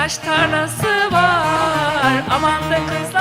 taş tarlası var. Aman da kızlar.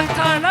Santana.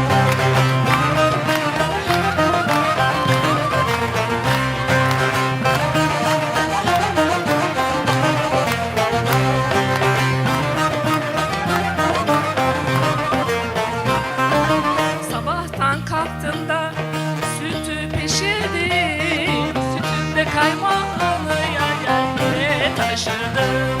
taşırdım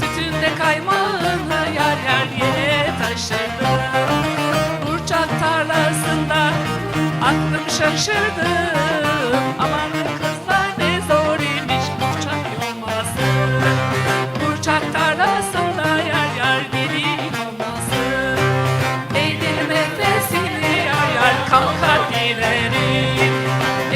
Sütünde kaymağını yer yer yere taşırdım Burçak tarlasında aklım şaşırdı.